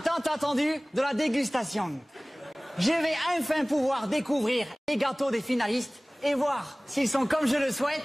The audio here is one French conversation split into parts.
tant attendu de la dégustation. Je vais enfin pouvoir découvrir les gâteaux des finalistes et voir s'ils sont comme je le souhaite,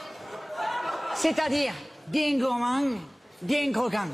c'est-à-dire bien gourmands, bien croquants.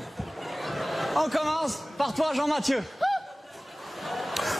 On commence par toi, Jean-Mathieu.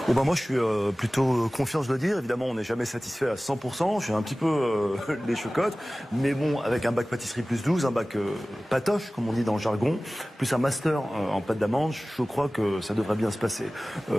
Bon bah moi je suis euh, plutôt confiant je dois dire. Évidemment on n'est jamais satisfait à 100%. J'ai un petit peu euh, les chocottes. Mais bon avec un bac pâtisserie plus 12, un bac euh, patoche comme on dit dans le jargon, plus un master en pâte d'amande, je crois que ça devrait bien se passer.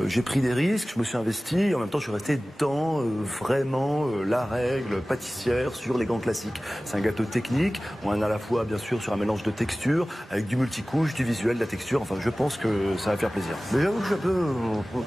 J'ai pris des risques, je me suis investi et en même temps je suis resté dans vraiment la règle pâtissière sur les grands classiques. C'est un gâteau technique. On est à la fois bien sûr sur un mélange de textures avec du multicouche, du visuel, de la texture. Enfin je pense que ça va faire plaisir. Mais j'avoue que je suis un peu...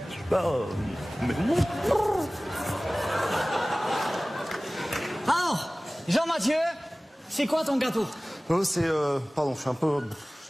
Je suis pas Alors, Jean-Mathieu, c'est quoi ton gâteau Oh, c'est... Euh, pardon, je suis un peu...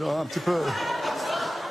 un petit peu...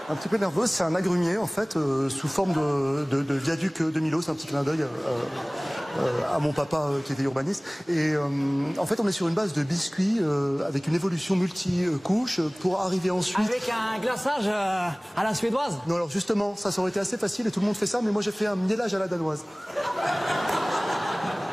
Un petit peu nerveux, c'est un agrumier en fait, euh, sous forme de, de, viaduc de Milo, c'est un petit clin d'œil. Euh, euh, à mon papa euh, qui était urbaniste. Et euh, en fait, on est sur une base de biscuits avec une évolution multi-couche pour arriver ensuite... Avec un glaçage à la suédoise Non, alors justement, ça, ça aurait été assez facile et tout le monde fait ça, mais moi j'ai fait un miellage à la danoise.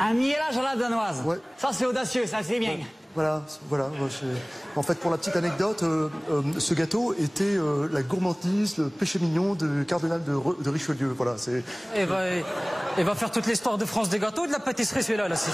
Un miellage à la danoise Ouais. Ça, c'est audacieux, ça, c'est bien. Voilà, voilà. En fait, pour la petite anecdote, euh, euh, ce gâteau était euh, la gourmandise, le péché mignon de cardinal de, Richelieu. Voilà, c'est. Et va, et va faire toute l'histoire de France des gâteaux, de la pâtisserie, celui-là. Là, c'est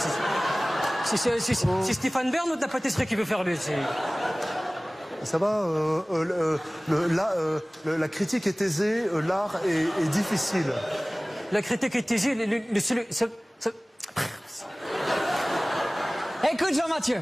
Stéphane Bern ou de la pâtisserie qui veut faire lui. Ça va La critique est aisée, l'art est, difficile. La critique est aisée, le, Écoute Jean-Mathieu,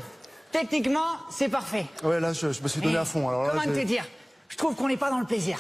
Techniquement, c'est parfait. Ouais, là, je, me suis donné à fond. Alors comment te dire? Je trouve qu'on n'est pas dans le plaisir.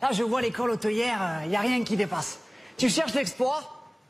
Là, je vois l'école hôtelière, il euh, n'y a rien qui dépasse. Tu cherches l'exploit,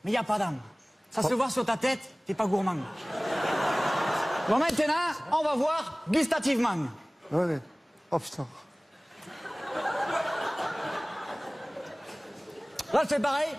mais il n'y a pas d'âme. Ça se voit sur ta tête, t'es pas gourmand. Bon, maintenant, on va voir gustativement. Ouais, Oh putain. Là, c'est pareil.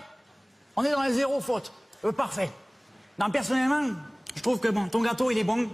On est dans les zéro faute. Euh, parfait. Non, personnellement, je trouve que bon, ton gâteau, il est bon.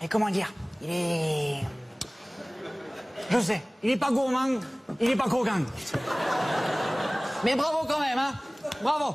Et comment dire? Il est... Je sais, il n'est pas gourmand, il n'est pas croquant. Mais bravo quand même, hein? Bravo.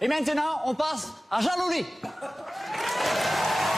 Et maintenant, on passe à Jalouli.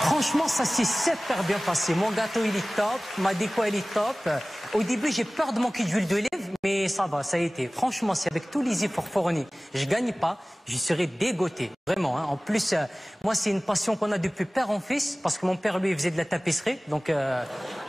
Franchement, ça s'est super bien passé. Mon gâteau, il est top. Ma déco, elle est top. Au début, j'ai peur de manquer d'huile d'olive, mais ça va, ça a été. Franchement, c'est avec tous les efforts fournis. Je gagne pas, je serais dégoûté. Vraiment. Hein. En plus, euh, moi, c'est une passion qu'on a depuis père en fils, parce que mon père, lui, faisait de la tapisserie. Donc, euh,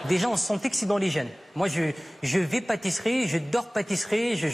déjà, on sentait que c'est dans les gènes. Moi, je, je vais pâtisserie, je dors pâtisserie, je,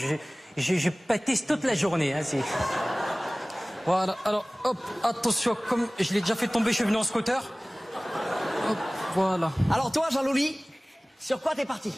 je, je, pâtisse toute la journée. Hein, voilà, alors, hop, attention, comme je l'ai déjà fait tomber, je suis venu en scooter. Hop, voilà. Alors toi, Jean-Louis, sur quoi t'es parti?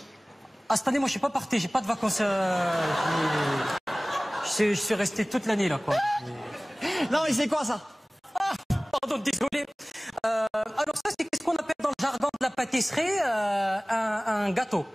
Ah, cette année, moi, je suis pas parti. J'ai pas de vacances. Euh, je, suis resté toute l'année, là, quoi. non, mais c'est quoi, ça? Ah, Pardon, désolé. Euh, alors, ça, c'est ce qu'on appelle dans le jargon de la pâtisserie euh, un, gâteau.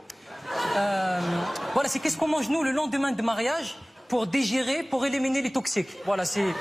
voilà, c'est qu'est-ce qu'on mange, nous, le lendemain de mariage pour digérer, pour éliminer les toxiques. Voilà, c'est...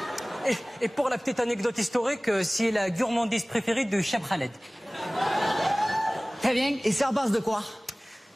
Et, pour la petite anecdote historique, c'est la gourmandise préférée de Chef Khaled. Très bien. Et c'est à base de quoi?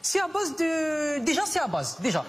C'est à base de... Déjà, c'est à base. Déjà.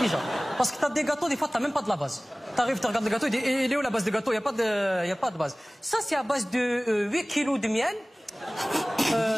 Déjà. Parce que t'as des gâteaux, des fois, t'as même pas de la base. T'arrives, tu regardes le gâteau, il dit, il est où la base de gâteau? Il n'y a, pas de... y a pas de base. Ça, c'est à base de 8 euh, kilos de miel,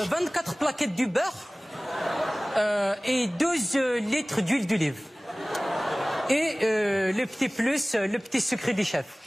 24 euh, plaquettes du beurre euh, et 12 litres d'huile d'olive. Et le petit plus, le petit secret des chefs.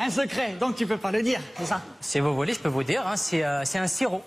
Un secret, donc tu peux pas le dire, c'est ça Si vous voulez, je peux vous dire, hein, c'est un sirop.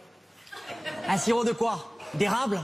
Un sirop de quoi? D'érable?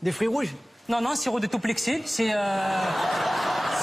Des fruits rouges? Non, non, sirop de Toplexil. C'est euh,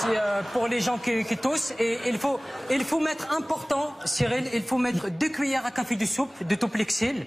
euh, pour les gens qui, qui toussent. Et il faut, il faut mettre important, Cyril, il faut mettre deux cuillères à café de soupe de Toplexil.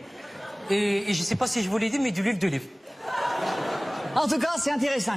Et, et je ne sais pas si je vous l'ai dit, mais de l'huile d'olive. En tout cas, c'est intéressant.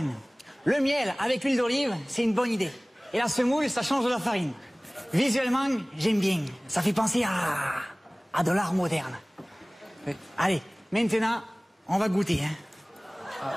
Le miel avec l'huile d'olive, c'est une bonne idée. Et la semoule, ça change de la farine. Visuellement, j'aime bien. Ça fait penser à, à de l'art moderne. Allez, maintenant, on va goûter. Hein.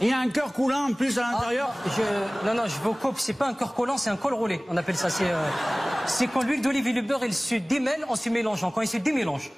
Il y a un cœur coulant en plus à l'intérieur ah, je... Non, non, je vous coupe. C'est pas un cœur collant, c'est un col roulé. On appelle ça. C'est euh... quand l'huile d'olive et le beurre, ils se démêlent en se mélangeant. Quand ils se démélangent.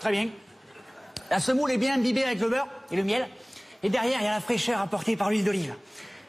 Très bien. La semoule est bien imbibée avec le beurre et le miel. Et derrière, il y a la fraîcheur apportée par l'huile d'olive.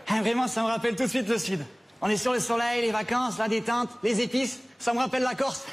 Ah, Vraiment, ça me rappelle tout de suite le Sud. On est sur le soleil, les vacances, la détente, les épices. Ça me rappelle la Corse.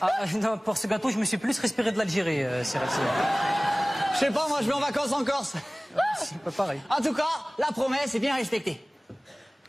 Ah, non, pour ce gâteau, je me suis plus respiré de l'Algérie, euh, Cyril. Je sais pas, moi, je vais en vacances en Corse. C'est pas pareil. En tout cas, la promesse est bien respectée.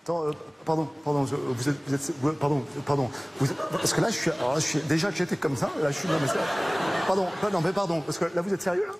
Attends, euh, pardon, pardon, je- vous êtes, vous êtes, vous- pardon, pardon. Vous êtes- parce que là, je suis, alors là, je suis déjà que j'étais comme ça. Là, je suis, non, mais c'est- pardon, non, mais pardon, parce que là, vous êtes sérieux là?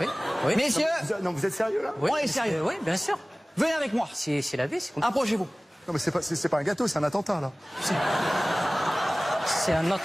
Oui, oui. Messieurs, Vous êtes- Non, vous êtes sérieux là? Oui, on est parce sérieux. que- Oui, bien sûr. Venez avec moi. C'est la vie, Approchez-vous. Non, mais c'est pas, c'est pas un gâteau, c'est un attentat là. c'est un autre.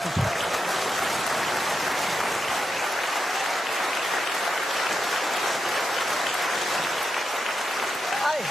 Allez,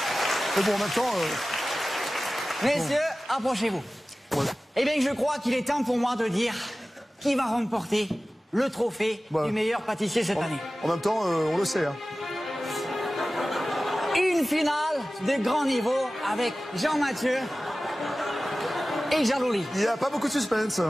Mais bon, en même temps, euh, messieurs, approchez-vous. ouais. Eh bien, je crois qu'il est temps pour moi de dire qui va remporter le trophée Ouais. du meilleur pâtissier cette année. en même temps, euh, on le sait. Hein. Finale de grand niveau avec Jean-Mathieu et Jaloli. Il n'y a pas beaucoup de suspense.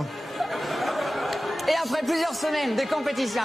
Et après plusieurs semaines de compétition,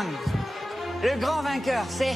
le grand vainqueur, c'est...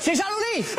C'est Jaloli Merci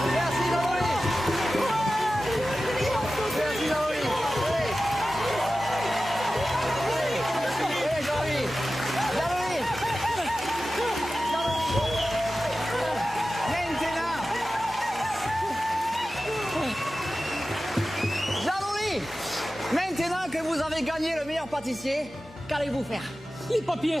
Gagné le meilleur pâtissier, qu'allez-vous faire? Les papiers